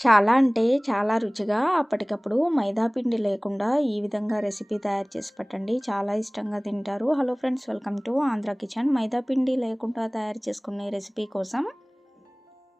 చాలా అంటే చాలా రుచిగా అప్పటికప్పుడు మైదా పిండి లేకుండా ఈ విధంగా రెసిపీ తయారు చేసి పెట్టండి. చాలా ఇష్టంగా తింటారు. Hello friends welcome to Andhra kitchen మైదాపిండి లేకుండా తయారు చేసుకునే రెసిపీ కోసం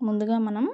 ముందుగా మనం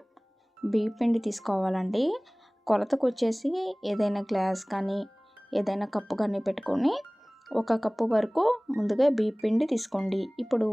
బియ్య పిండి తీసుకోవాలండి. కొలతకు వచ్చేసి ఏదైనా గ్లాస్ కానీ ఏదైనా కప్పు కానీ పెట్టుకొని ఒక కప్పు వరకు ముందుగా బియ్య పిండి తీసుకోండి. ఇప్పుడు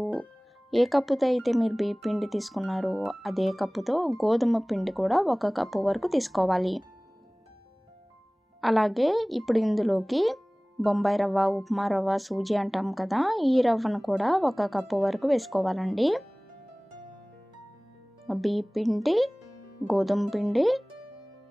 ఏ కప్పుతో అయితే మీరు బియ్య పిండి తీసుకున్నారో అదే కప్పుతో గోధుమ పిండి కూడా ఒక కప్పు వరకు తీసుకోవాలి. అలాగే ఇప్పుడు ఇందులోకి బొంబాయి రవ్వ ఉప్మా రవ్వ సూజీ అంటాం కదా ఈ రవ్వను కూడా ఒక కప్పు వరకు వేసుకోవాలండి. బియ్య పిండి గోధుమ పిండి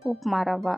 ఉప్మా రవ్వ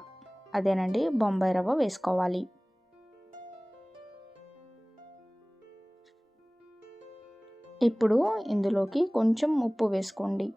అదేనండి బొంబాయి రవ్వ వేసుకోవాలి. ఇప్పుడు ఇందులోకి కొంచెం ఉప్పు వేసుకోండి.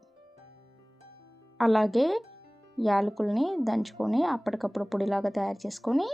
అలాగే యాలకుల్ని దంచుకొని అప్పటికప్పుడు పొడిలాగా తయారు చేసుకొని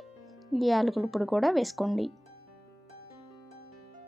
ఈ యాలకుల పొడి కూడా వేసుకోండి.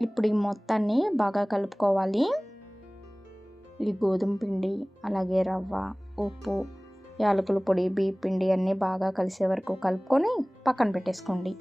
ఇప్పుడు ఈ మొత్తాన్ని బాగా కలుపుకోవాలి. ఈ గోధుమ పిండి అలాగే రవ్వ ఉప్పు యాలకుల పొడి బియ్య పిండి అన్నీ బాగా కలిసే వరకు కలుపుకొని పక్కన పెట్టేసుకోండి.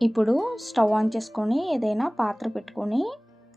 ఇప్పుడు స్టవ్ ఆన్ చేసుకొని ఏదైనా పాత్ర పెట్టుకొని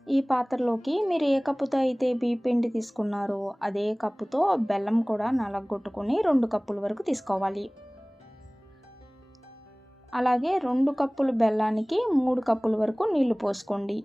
ఈ పాత్రలోకి మీరు ఏ కప్పుతో అయితే బియ్య పిండి తీసుకున్నారో అదే కప్పుతో బెల్లం కూడా నలగొట్టుకొని రెండు కప్పుల వరకు తీసుకోవాలి. అలాగే రెండు కప్పులు బెల్లానికి మూడు కప్పుల వరకు నీళ్ళు పోసుకోండి.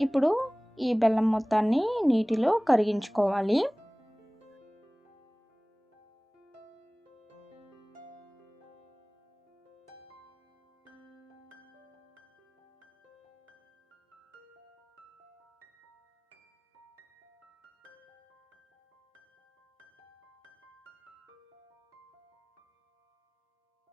ఇప్పుడు ఈ బెల్లం మొత్తాన్ని నీటిలో కరిగించుకోవాలి.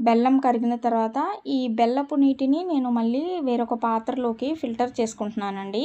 బెల్లం కరిగిన తర్వాత ఈ బెల్లపు నీటిని నేను మళ్ళీ వేరొక పాత్రలోకి ఫిల్టర్ చేసుకుంటున్నానండి.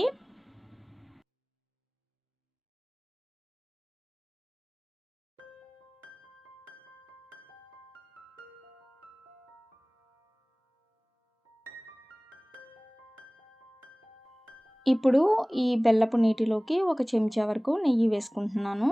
ఇప్పుడు ఈ బెల్లపు నీటిలోకి ఒక చెంచా వరకు నెయ్యి వేసుకుంటున్నాను.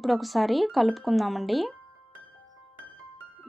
ఇప్పుడు ఒకసారి కలుపుకుందామండి.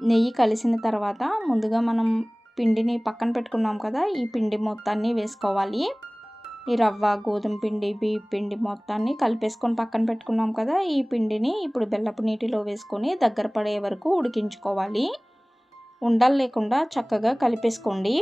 నెయ్యి కలిసిన తర్వాత ముందుగా మనం పిండిని పక్కన పెట్టుకున్నాం కదా ఈ పిండి మొత్తాన్ని వేసుకోవాలి. ఈ రవ్వ గోధుమ పిండి బియ్య పిండి మొత్తాన్ని కలిపేసుకొని పక్కన పెట్టుకున్నాం కదా ఈ పిండిని ఇప్పుడు బెల్లపు నీటిలో వేసుకొని దగ్గర పడే వరకు ఉడికించుకోవాలి. ఉండలు లేకుండా చక్కగా కలిపేసుకోండి.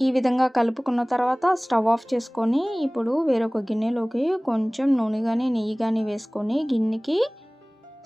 ఈ విధంగా కలుపుకున్న తర్వాత స్టవ్ ఆఫ్ చేసుకొని ఇప్పుడు వేరొక గిన్నెలోకి కొంచెం నూనె కానీ నెయ్యి కానీ వేసుకొని గిన్నెకి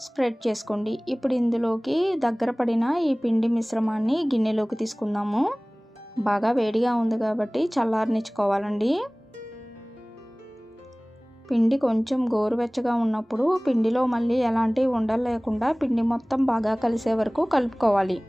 స్ప్రెడ్ చేసుకోండి. ఇప్పుడు ఇందులోకి దగ్గర పడిన ఈ పిండి మిశ్రమాన్ని గిన్నెలోకి తీసుకుందాము. బాగా వేడిగా ఉంది కాబట్టి చల్లారనిచ్చుకోవాలండి. పిండి కొంచెం గోరువెచ్చగా ఉన్నప్పుడు పిండిలో మళ్ళీ ఎలాంటి ఉండలు లేకుండా పిండి మొత్తం బాగా కలిసే వరకు కలుపుకోవాలి.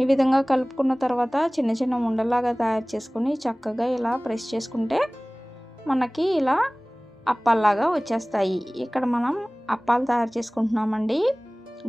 ఈ విధంగా కలుపుకున్న తర్వాత చిన్న చిన్న ఉండలాగా తయారు చేసుకుని చక్కగా ఇలా ప్రెస్ చేసుకుంటే మనకి ఇలా అప్పాల్లాగా వచ్చేస్తాయి. ఇక్కడ మనం అప్పాలు తయారు చేసుకుంటున్నామండి.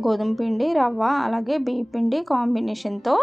గోధుమ పిండి రవ్వ అలాగే బియ్య పిండి కాంబినేషన్తో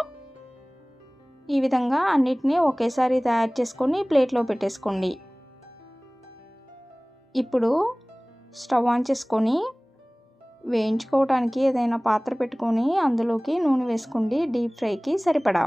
ఈ విధంగా అన్నిటినీ ఒకేసారి తయారు చేసుకొని ప్లేట్లో పెట్టేసుకోండి. ఇప్పుడు స్టవ్ ఆన్ చేసుకొని వేయించుకోవడానికి ఏదైనా పాత్ర పెట్టుకొని అందులోకి నూనె వేసుకోండి డీప్ ఫ్రైకి సరిపడా.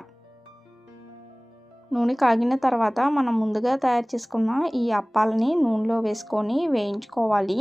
నూనె కాగిన తర్వాత మనం ముందుగా తయారు చేసుకున్న ఈ అప్పాలని నూనెలో వేసుకొని వేయించుకోవాలి.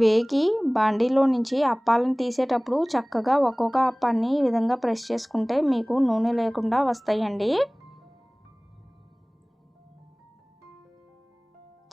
వేగి బాండీలో నుంచి అప్పాలను తీసేటప్పుడు చక్కగా ఒక్కొక్క అప్పాన్ని ఈ విధంగా ప్రెస్ చేసుకుంటే మీకు నూనె లేకుండా వస్తాయండి.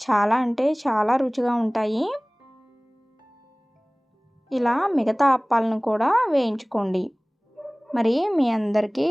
చాలా అంటే చాలా రుచిగా ఉంటాయి. ఇలా మిగతా అప్పాలను కూడా వేయించుకోండి. మరి మీ అందరికీ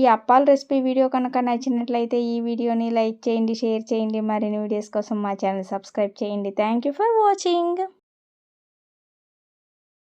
ఈ అప్పాల రెసిపీ వీడియో కనుక నచ్చినట్లయితే ఈ వీడియోని లైక్ చేయండి షేర్ చేయండి. మరిన్ని వీడియోస్ కోసం మా ఛానల్ సబ్స్క్రైబ్ చేయండి. Thank you for watching.